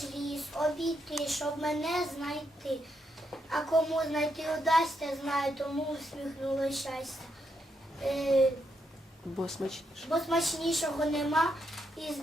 мусиш ліс обійти, щоб мене знайти. А кому знайти удасться, знаю, тому усміхнуло щастя. Е, Бо смачніше. бо смачнішого нема із,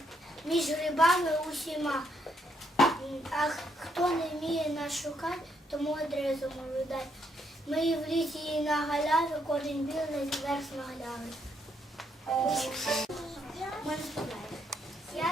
між грибами усіма. А хто не вміє нас шукати, тому адресу можу дати. Ми і в лісі і на галяві, кожен білий зверх на галяві. Я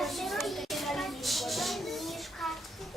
ніжка,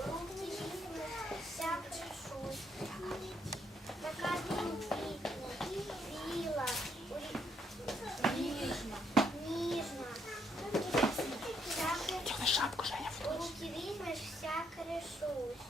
руки візьме, вся пришусь. Така тендітна, біла, ніжна, ніжна. Вся шапку, Женя. у руки візьмеш, вся кришусь.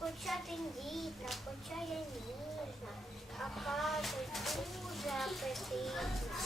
Хоча тендітна, хоча я ніжна, а кажуть, дуже апетитна.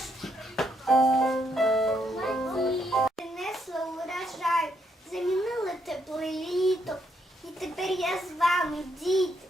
Принесла урожай, замінила тепле літо. І тепер я з вами, діти,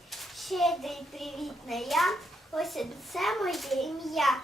щедра і привітна я. Ось це моє ім'я.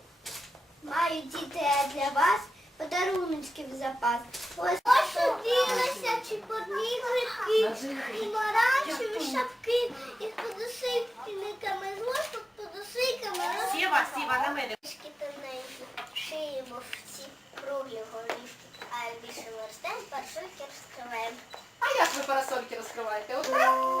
Маю діти для вас подаруночки в запас. Ось подивилася, чи подні грибки, і маранчеві шапки, і подосипниками, з ложок подосиками. Сіва, сіва, на мене. Тоненькі, шиємо в ці круглі голівки, а більше верстень паршульки розкриваємо. А як ви парасольки розкриваєте? Отак?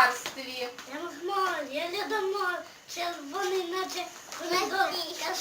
Нормально, я не дома, червоний, наче коридорка,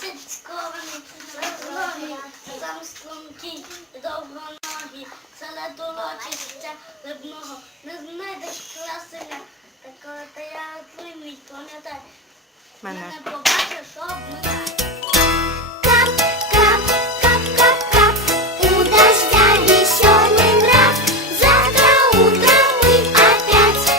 цяцькований, розлогий, сам стрункий, довгоногі, це толочиться рибного, не знайдеш красення, такого та я прийміть, пам'ятай, Мене. побачиш, що